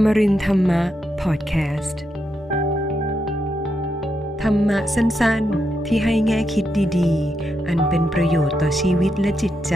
อมรินธรรมะพอดแคสต์ ธรรมะสั้นๆ ที่ให้แง่คิดดีๆ อันเป็นประโยชน์ต่อชีวิตและจิตใจ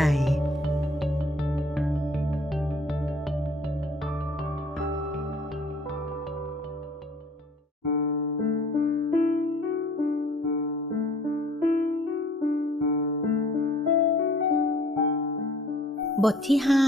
บทที่ห้า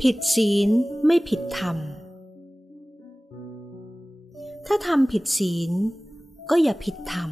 ผิดศีลไม่ผิดธรรมาทำผิดศีล ก็อย่าผิดธรรม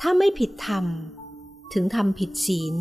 ถ้าไม่ผิดธรรม ถึงทำผิดศีล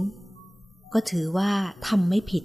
ก็ถือว่าทำไม่ผิด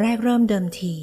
แรกเริ่มเดิมที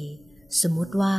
สมมติว่า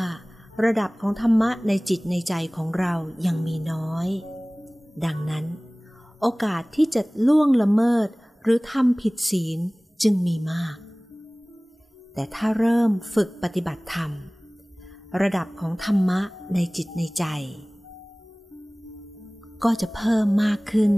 ระดับของธรรมะในจิตในใจของเรายังมีน้อย ดังนั้น โอกาสที่จะล่วงละเมิดหรือทำผิดศีลจึงมีมาก แต่ถ้าเริ่มฝึกปฏิบัติธรรม ระดับของธรรมะในจิตในใจ ก็จะเพิ่มมากขึ้น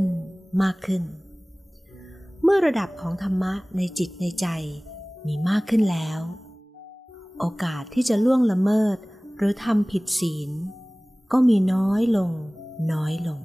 มากขึ้น เมื่อระดับของธรรมะในจิตในใจมีมากขึ้นแล้ว โอกาสที่จะล่วงละเมิดหรือทำผิดศีล ก็มีน้อยลง น้อยลง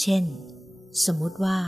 เช่น สมมติว่า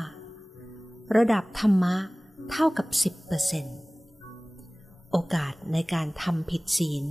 ระดับธรรมะเท่ากับ 10% โอกาสในการทำผิดศีล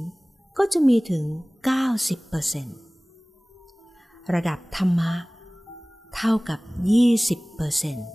ก็จะมีถึง 90%ระดับธรรมะ เท่ากับ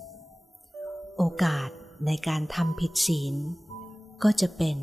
20%โอกาสในการทำผิดศีล ก็จะเป็น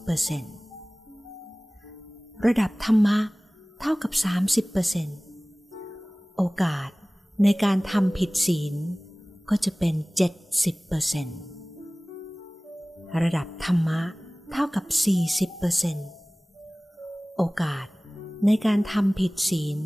80%ระดับธรรมะ เท่ากับ 30%โอกาสในการทำผิดศีล ก็จะเป็น 70% ระดับธรรมะเท่ากับ 40%โอกาสในการทำผิดศีล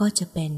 ก็จะเป็น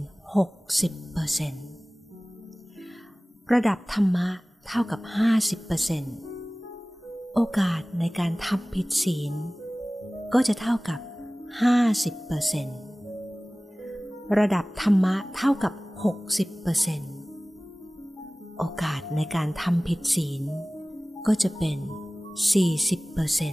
60%ระดับธรรมะเท่ากับ 50%โอกาสในการทำผิดศีล ก็จะเท่ากับ 50%ระดับธรรมะเท่ากับ 60%โอกาสในการทำผิดศีล ก็จะเป็น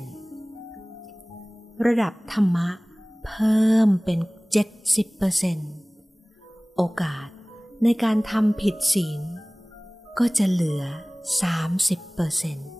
40%ระดับธรรมะเพิ่มเป็น 70%โอกาสในการทำผิดศีล ก็จะเหลือ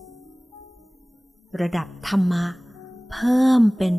30%ระดับธรรมะเพิ่มเป็น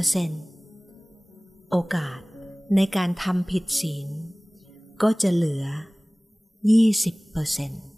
80%โอกาสในการทำผิดศีล ก็จะเหลือ 20%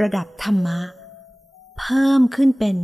ระดับธรรมะ เพิ่มขึ้นเป็น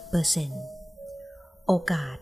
90%โอกาส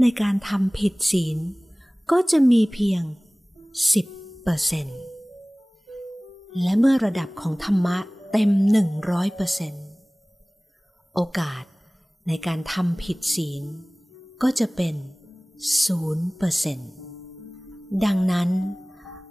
ในการทำผิดศีล ก็จะมีเพียง 10%และเมื่อระดับของธรรมะเต็ม 100%โอกาสในการทำผิดศีล ก็จะเป็น 0%ดังนั้น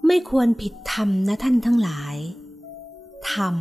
ไม่ควรผิดธรรมนะท่านทั้งหลาย ธรรม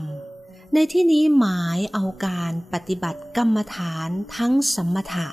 ในที่นี้หมายเอาการปฏิบัติกรรมฐานทั้งสมถะ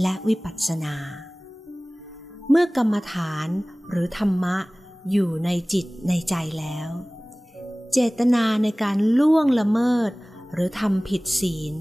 และวิปัสสนา เมื่อกรรมฐานหรือธรรมะอยู่ในจิตในใจแล้ว เจตนาในการล่วงละเมิด หรือทำผิดศีล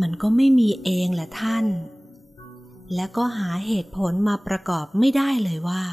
มันก็ไม่มีเองแหละท่าน และก็หาเหตุผลมาประกอบไม่ได้เลยว่า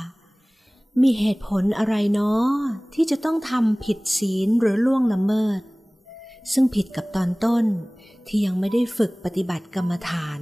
มีเหตุผลอะไรเนาะที่จะต้องทำผิดศีลหรือล่วงละเมิด ซึ่งผิดกับตอนต้นที่ยังไม่ได้ฝึกปฏิบัติกรรมฐาน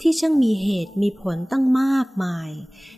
ที่ช่างมีเหตุมีผลตั้งมากมาย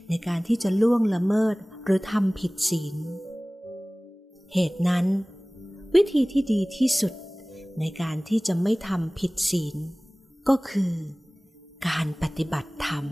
ในการที่จะล่วงละเมิดหรือทำผิดศีล เหตุนั้น วิธีที่ดีที่สุดในการที่จะไม่ทำผิดศีล ก็คือ การปฏิบัติธรรม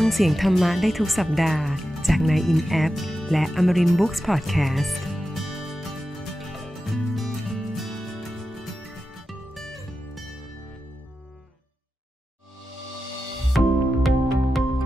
ฟังเสียงธรรมะได้ทุกสัปดาห์ จากนายอินแอปและ Amarin Books Podcast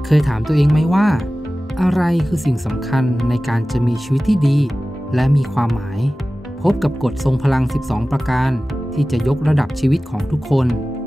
เคยถามตัวเองไหมว่า อะไรคือสิ่งสำคัญในการจะมีชีวิตที่ดี และมีความหมาย พบกับกฎทรงพลัง 12 ประการ ที่จะยกระดับชีวิตของทุกคน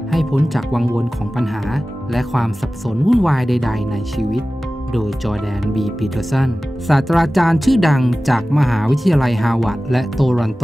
ให้พ้นจากวังวนของปัญหา และความสับสนวุ่นวายใด ๆ ในชีวิต โดยจอแดนบีปีเตอร์สันศาสตราจารย์ชื่อดังจากมหาวิทยาลัยฮาร์วาร์ดและโตรอนโต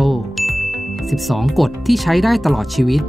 12 กฎที่ใช้ได้ตลอดชีวิต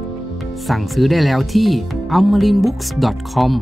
สั่งซื้อได้แล้วที่ a m a r i n b o o k s c o m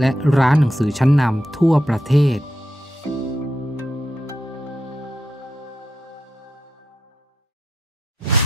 และร้านหนังสือชั้นนำทั่วประเทศ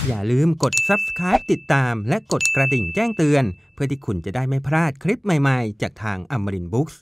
อย่าลืมกด subscribe ติดตาม และกดกระดิ่งแจ้งเตือน เพื่อที่คุณจะได้ไม่พลาดคลิปใหม่ๆ จากทาง Amarin Books